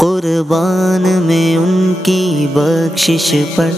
कुर्बान में उनकी बख्शिश पर।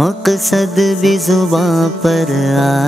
मकसद भी जुबा पर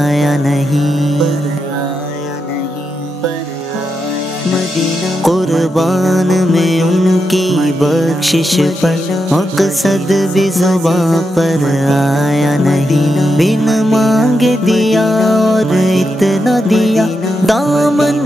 आया नहीं। कुर्बान में उनकी बख्शिश पर। मकसद भी जुबा पर आया नहीं। बिन मांगे दिया और इतना दिया। दामन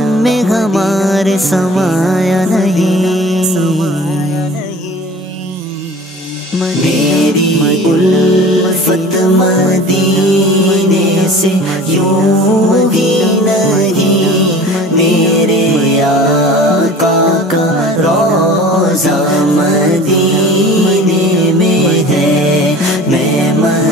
हमारे समाया नहीं मेरी उल्फत मदीने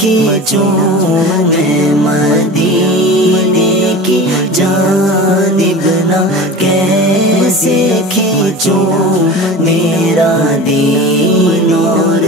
कैसे खींचूं मदीने की जानिब ना कैसे खींचूं? मेरा दीन और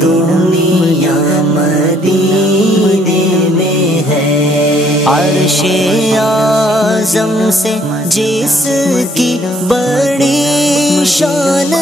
दुनिया मदीने में है। अर्शे आज़म से जिसकी बड़ी शान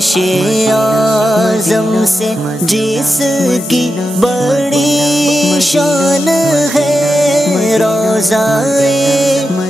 अर्शे आज़म से जिसकी बड़ी शान है, रोजाए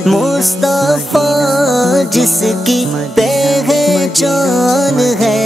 मुस्तफ़ा जिसकी पहचान है,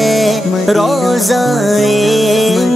रोजाए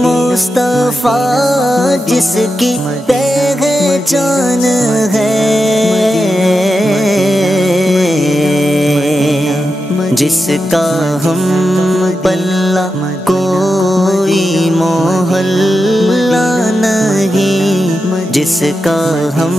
मुस्तफ़ा जिसकी पहचान है। जिसका हम जिसका हम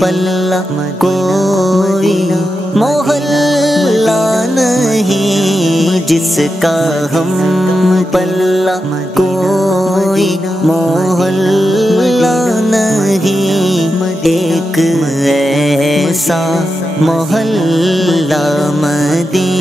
पल्ला कोई मोहल्ला नहीं, जिसका हम पल्ला कोई मोहल्ला नहीं। एक ऐसा मोहल्ला मदीने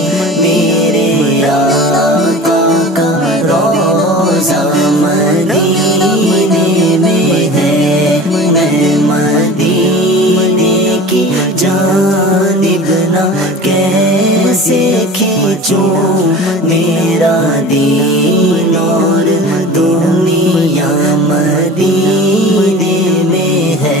खींचूं मेरा दीन और दुनिया मदीने में है।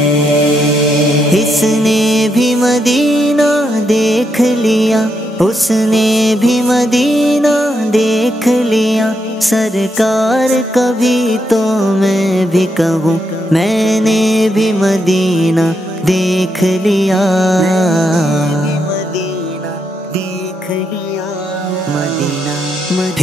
इसने भी मदीना देख लिया, उसने भी मदीना देख लिया। सरकार कभी तो मैं भी कहूँ, मैंने भी मदीना देख लिया।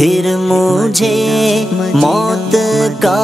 फिर मुझे मौत का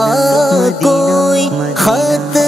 कोई खतरा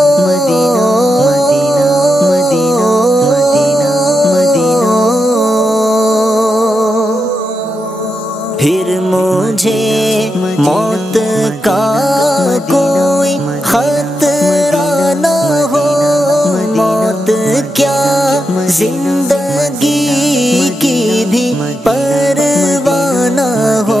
ज़िंदगी की भी परवाना हो,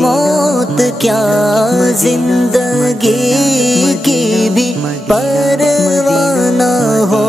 मौत क्या ज़िंदगी की भी परवाना हो?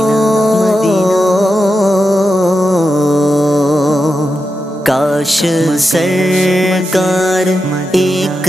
काश सरकार एक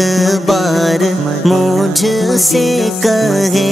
बार मुझसे कहे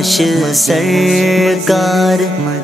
काश सरकार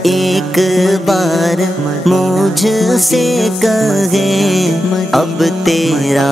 एक बार मुझसे कहे अब तेरा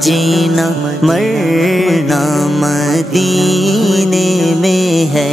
जीना मरना मदीने में है।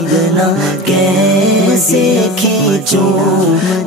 देखना कैसे खींचो?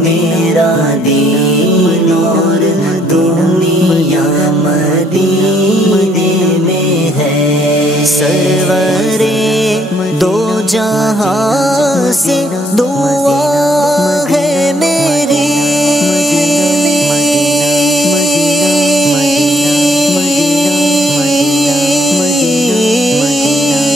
मेरा दिन और दुनिया मदीने में है। सरवरे दो जहाँ से दुआ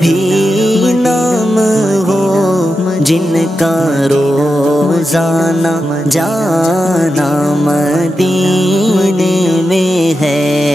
भी नाम हो जिनका रोज़ाना जाना मदीने में है।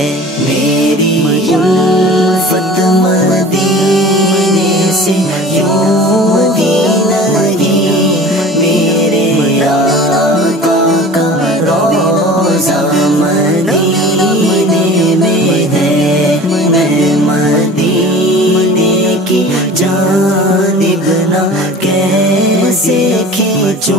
जो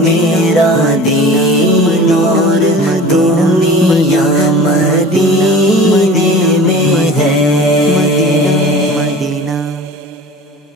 मेरा दीन और